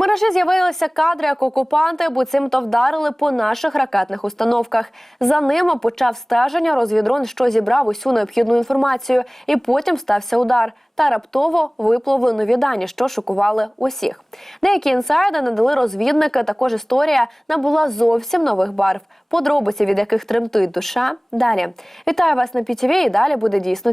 мережі з'явилися кадри, як окупанти буцімто вдарили по наших ракетних установках. За ними почав стеження розвідрон, що зібрав усю необхідну інформацію, і потім стався удар. Та раптово випливли нові дані, що шокували усіх. Деякі інсайди надали розвідники. Також історія набула зовсім нових барв. Подробиці, від яких тремтить душа. Далі вітаю вас на ПІТІВІ і далі буде дійсно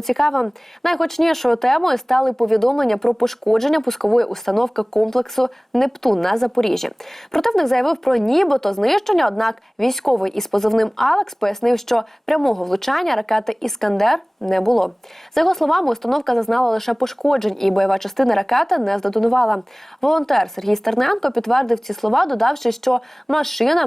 цікаво. Найгучнішою темою стали повідомлення про пошкодження пускової установки комплексу Нептун на Запоріжжі. Противник заявив про нібито знищення. Однак військовий із позивним Алекс пояснив, що прямого влучання ракети Іскандер не було. За його словами, установка зазнала лише пошкоджень, і бойова частина ракети не здетонувала. Волонтер Сергій Стерненко підтвердив ці слова, додавши, що машина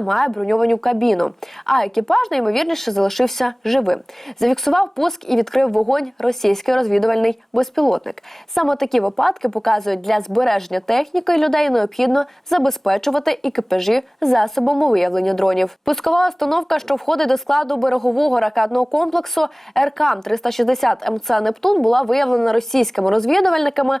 має броньовану кабіну, а екіпаж найімовірніше залишився живим. Зафіксував пуск і відкрив вогонь російський розвідувальний безпілотник. Саме такі випадки показують для збереження техніки людей необхідно забезпечувати екіпажі засобами виявлення дронів. Пускова установка, що входить до складу берегового ракетного комплексу РК 360 МЦ Нептун, була виявлена російськими розвідувальниками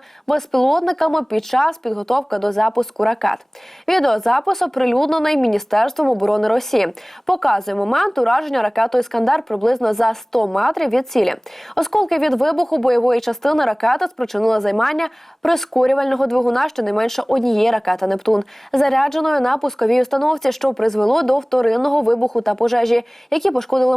безпілотниками під час підготовки до запуску ракет. Відеозапис оприлюднений Міністерством оборони Росії. Показує момент ураження ракетою Іскандер приблизно за 100 метрів від цілі. Осколки від вибуху бойової частини ракети спричинили займання прискорювального двигуна щонайменше однієї ракети Нептун, зарядженої на пусковій установці, що призвело до вторинного вибуху та пожежі, які пошкодили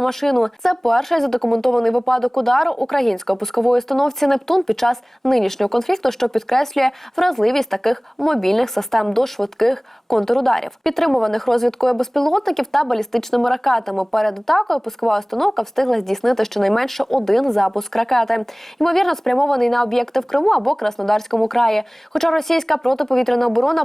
машину. Це перший задокументований випадок удару української пускової установці Нептун під час нинішнього конфлікту, що підкреслює вразливість таких мобільних систем до швидких контрударів, підтримуваних розвідкою безпілотників та балістичними ракетами. Перед атакою пускова установка встигла здійснити щонайменше один запуск ракети, ймовірно, спрямований на об'єкти в Криму або Краснодарському краї. Хоча російська протиповітряна оборона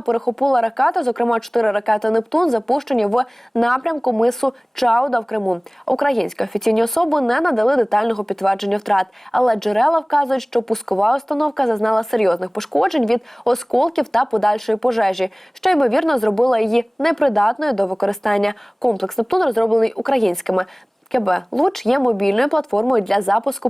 перехопила ракети, зокрема чотири ракети Нептун, запущені в напрямку мису Чауда в Криму. Українські офіційні особи не надали детального підтвердження втрат, але джерела вказують, що пускова установка зазнала серйозних пошкоджень від осколків та подальшої пожежі, що ймовірно зробила її непридатною до використання. Комплекс Нептун розроблений українськими. КБ Луч є мобільною платформою для запуску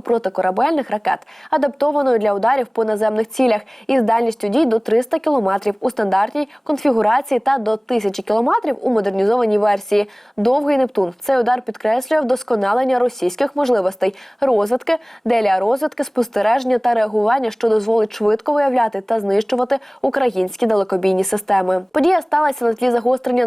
протикорабельних ракет, адаптованою для ударів по наземних цілях із дальністю дій до 300 км у стандартній конфігурації та до 1000 км у модернізованій версії. Довгий Нептун цей удар підкреслює вдосконалення російських можливостей розвитки, деля розвитки, спостереження та реагування, що дозволить швидко виявляти та знищувати українські далекобійні системи. Подія сталася на тлі загострення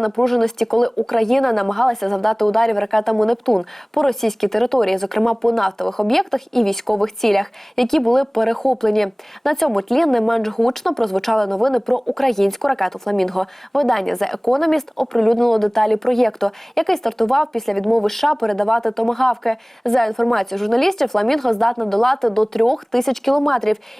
напруженості, коли Україна намагалася завдати ударів ракетами Нептун по російській території, зокрема по нафтових об'єктах і військових цілях, які були перехоплені. На цьому тлі не менш гучно прозвучали новини про українську ракету Фламінго. Видання The Economist оприлюднило деталі проєкту, який стартував після відмови США передавати томагавки. За інформацією журналістів, Фламінго здатна долати до трьох тисяч кілометрів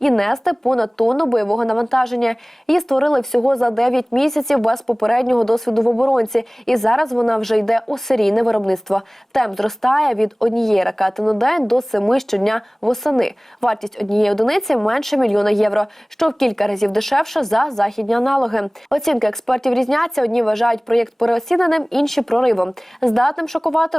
і нести понад тонну бойового навантаження. Її створили всього за 9 місяців без попереднього досвіду в оборонці, і зараз вона вже йде у серійне виробництво. Темп зростає від однієї ракети на день до семи щодня восени. Вартість однієї одиниці менше мільйона євро, що в кілька разів дешевше за західні аналоги. Оцінки експертів різняться. Одні вважають проєкт переоціненим, інші проривом, здатним шокувати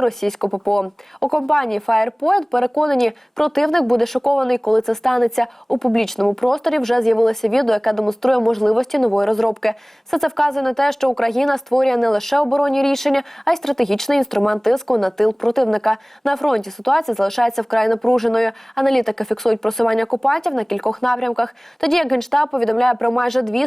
російську ППО. У компанії Firepoint переконані, противник буде шокований, коли це станеться. У публічному просторі вже з'явилося відео, яке демонструє можливості нової розробки. Все це вказує на те, що Україна створює не лише оборонні рішення, а й стратегічний інструмент тиску на тил противника. На фронті ситуація залишається вкрай напруженою. Аналітики фіксують просування окупантів на кількох напрямках. Тоді як генштаб повідомляє про майже дві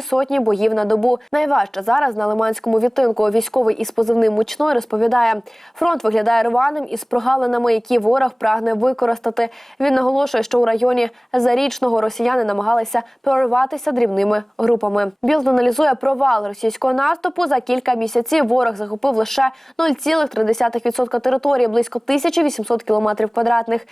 сотні боїв на добу. Найважче зараз на Лиманському відтинку. Військовий із позивним мучной розповідає, фронт виглядає рваним із прогалинами, які ворог прагне використати. Він наголошує, що у районі зарічного росіяни намагалися прориватися дрібними групами. Білд аналізує провал російського наступу. За кілька місяців ворог захопив лише 0,3% території, близько 1800 кілометрів квадратних.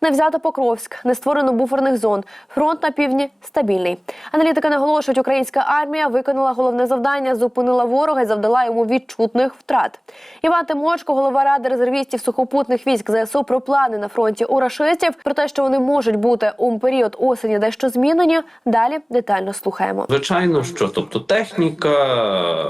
Не взято Покровськ, не створено буферних зон. Фронт на півдні стабільний. Аналітики наголошують, українська армія виконала головне завдання, зупинила ворога і завдала йому відчутних втрат. Іван Тимочко, голова ради резервістів сухопутних військ ЗСУ, про плани на фронті у рашистів, про те, що вони можуть бути у період осені дещо змінені. Далі детально слухаємо. Звичайно, що тобто техніка,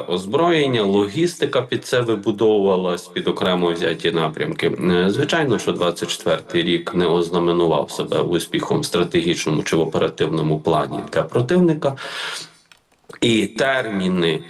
озброєння, логістика під це вибудовувалась під окремо взяті напрямки. Е, Звичайно, що 24-й рік не ознаменував себе успіхом в стратегічному чи в оперативному плані для противника. і терміни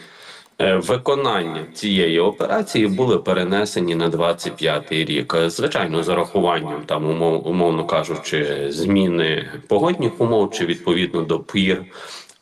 е, виконання цієї операції були перенесені на 25-й рік. Звичайно, з урахуванням там умов, умовно кажучи, зміни погодних умов чи відповідно до пір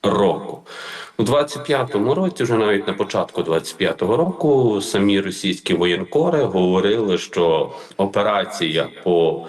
року. У 25-му році, вже навіть на початку 25-го року, самі російські воєнкори говорили, що операція по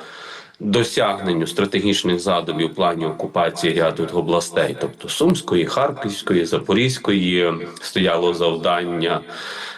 досягненню стратегічних задумів плані окупації ряду областей, тобто Сумської, Харківської, Запорізької, стояло завдання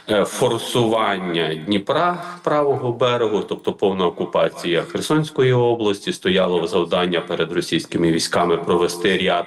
е, форсування Дніпра правого берегу, тобто повна окупація Херсонської області, стояло завдання перед російськими військами провести ряд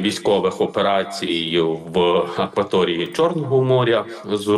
військових операцій в акваторії Чорного моря з,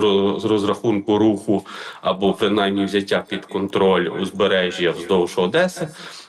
розрахунку руху або принаймні взяття під контроль узбережжя вздовж Одеси.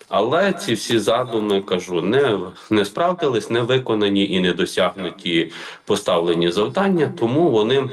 Але ці всі задуми кажу не, не справдились, не виконані і не досягнуті поставлені завдання, тому вони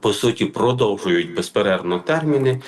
по суті продовжують безперервно терміни.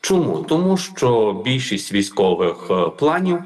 Чому? Тому що більшість військових е, планів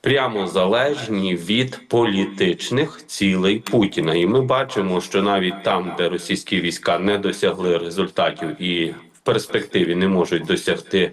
прямо залежні від політичних цілей Путіна. І ми бачимо, що навіть там, де російські війська не досягли результатів і в перспективі не можуть досягти,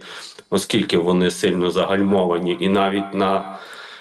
оскільки вони сильно загальмовані, і навіть на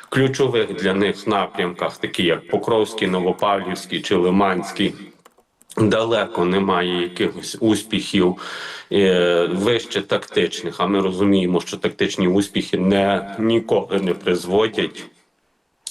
ключових для них напрямках, такі як Покровський, Новопавлівський чи Лиманський, далеко немає якихось успіхів е, вище тактичних. А ми розуміємо, що тактичні успіхи не ніколи не призводять.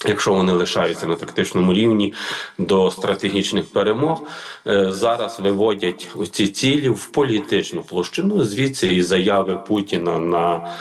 Якщо вони лишаються на тактичному рівні до стратегічних перемог, е, зараз виводять ці цілі в політичну площину. Звідси і заяви Путіна на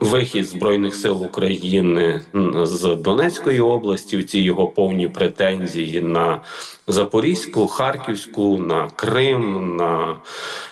вихід збройних сил України з Донецької області. Ці його повні претензії на Запорізьку, Харківську, на Крим, на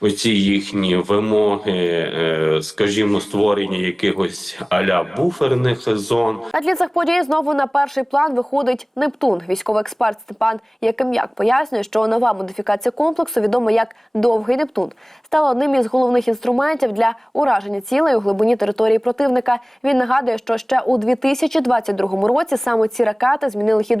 оці їхні вимоги, е, скажімо, створення якихось аля буферних зон. На тлі цих знову на перший план виходить Нептун. Військовий експерт Степан Яким'як пояснює, що нова модифікація комплексу, відома як довгий Нептун, стала одним із головних інструментів для ураження цілей у глибині території противника. Він нагадує, що ще у 2022 році саме ці ракети змінили хід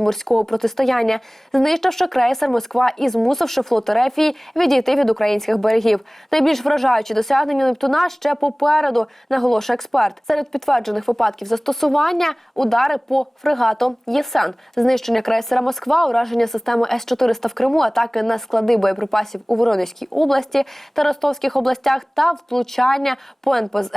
морського протистояння, знищивши крейсер Москва і змусивши флот Рефії відійти від українських берегів. Найбільш вражаючі досягнення Нептуна ще попереду, наголошує експерт. Серед підтверджених випадків застосування удари по фрегату ЄСЕН, знищення крейсера Москва, ураження системи С-400 в Криму, атаки на склади боєприпасів у Воронезькій області та Ростовських областях та влучання по НПЗ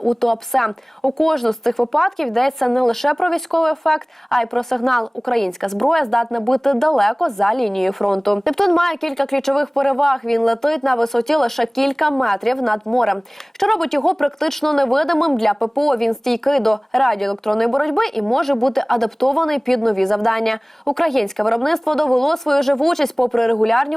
у Туапсе. У кожну з цих випадків йдеться не лише про військовий ефект, а й про сигнал. Українська зброя здатна бити далеко за лінією фронту. Нептун має кілька ключових переваг. Він летить на висоті лише кілька метрів над морем, що робить його практично невидимим для ППО. Він стійкий до радіоелектронної боротьби і може бути адаптований під нові завдання. Українське виробництво довело свою живучість попри регулярні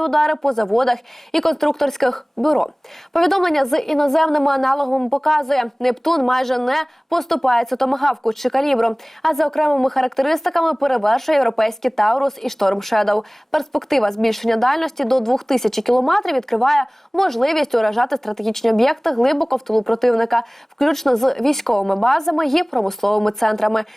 удари по заводах і конструкторських бюро. Повідомлення з іноземними аналогами показує, Нептун майже не поступається томагавку чи калібру, а за окремими характеристиками перевершує європейські Таурус і Шторм Шедоу. Перспектива збільшення дальності до 2000 кілометрів відкриває можливість уражати стратегічні об'єкти глибоко в тилу противника, включно з військовими базами і промисловими центрами.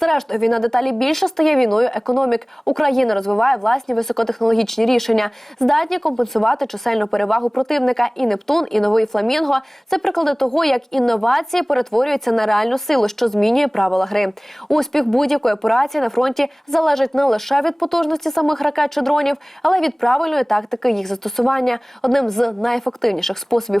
Зрештою, війна деталі більше стає війною економік. Україна розвиває власні високотехнологічні рішення, здатні компенсувати чисельну перевагу противника. І Нептун, і новий Фламінго це приклади того, як інновації перетворюються на реальну силу, що змінює правила гри. Успіх будь-якої операції на фронті залежить не лише від потужності самих ракет чи дронів, але й від правильної тактики їх застосування. Одним з найефективніших способів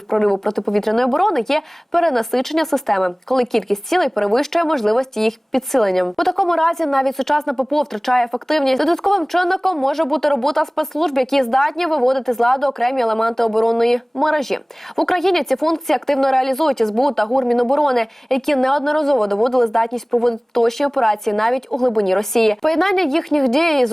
прориву протиповітряної оборони є перенасичення системи, коли кількість цілей перевищує можливості їх підсиленням. У такому разі навіть сучасна ППО втрачає ефективність. Додатковим чинником може бути робота спецслужб, які здатні виводити з ладу окремі елементи оборонної мережі. В Україні ці функції активно реалізують СБУ та ГУР Міноборони, які неодноразово доводили здатність проводити точні операції навіть у глибині Росії. Поєднання їхніх дій з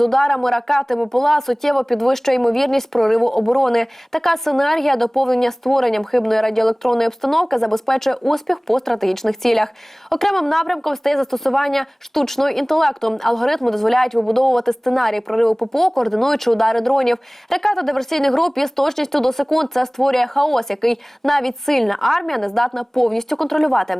ударами ракети БПЛА суттєво підвищує ймовірність прориву оборони. Така синергія доповнення створенням хибної радіоелектронної обстановки забезпечує успіх по стратегічних цілях. Окремим напрямком стає застосування штучного інтелекту. Алгоритми дозволяють вибудовувати сценарій прориву ППО, координуючи удари дронів. Ракета диверсійних груп із точністю до секунд це створює хаос, який навіть сильна армія не здатна повністю контролювати.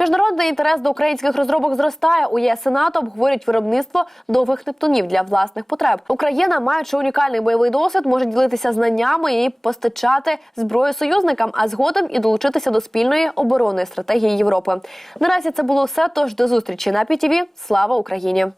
Міжнародний інтерес до українських розробок зростає. У ЄС НАТО обговорюють виробництво довгих нептунів для власних потреб. Україна, маючи унікальний бойовий досвід, може ділитися знаннями і постачати зброю союзникам, а згодом і долучитися до спільної оборонної стратегії Європи. Наразі це було все. Тож до зустрічі на ПІТІВІ. Слава Україні!